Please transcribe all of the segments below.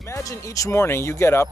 Imagine each morning you get up,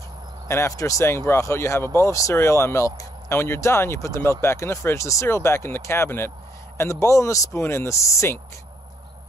and after saying bracha, you have a bowl of cereal and milk. And when you're done, you put the milk back in the fridge, the cereal back in the cabinet, and the bowl and the spoon in the sink.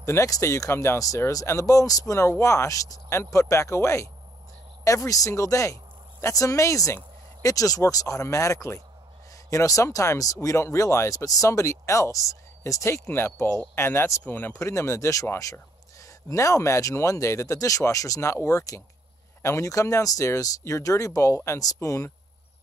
The next day you come downstairs, and the bowl and spoon are washed and put back away. Every single day. That's amazing. It just works automatically. You know, sometimes we don't realize, but somebody else is taking that bowl and that spoon and putting them in the dishwasher. Now imagine one day that the dishwasher is not working. And when you come downstairs, your dirty bowl and spoon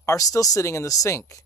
are still sitting in the sink.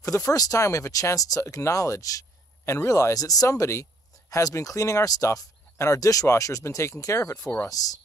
For the first time, we have a chance to acknowledge and realize that somebody has been cleaning our stuff and our dishwasher has been taking care of it for us.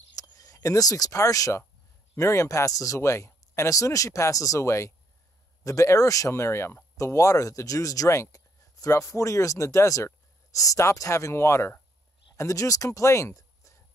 In this week's Parsha, Miriam passes away. And as soon as she passes away, the Be'er Shel Miriam, the water that the Jews drank throughout 40 years in the desert, stopped having water. And the Jews complained.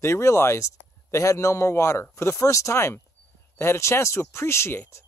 They realized they had no more water. For the first time, they had a chance to appreciate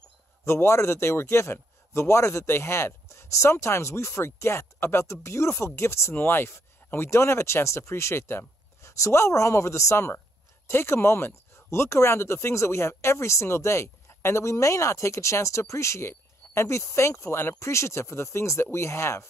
the water that they were given, the water that they had. Sometimes we forget about the beautiful gifts in life and we don't have a chance to appreciate them. So while we're home over the summer, take a moment, look around at the things that we have every single day and that we may not take a chance to appreciate and be thankful and appreciative for the things that we have.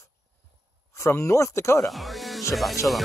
From North Dakota, Shabbat Shalom.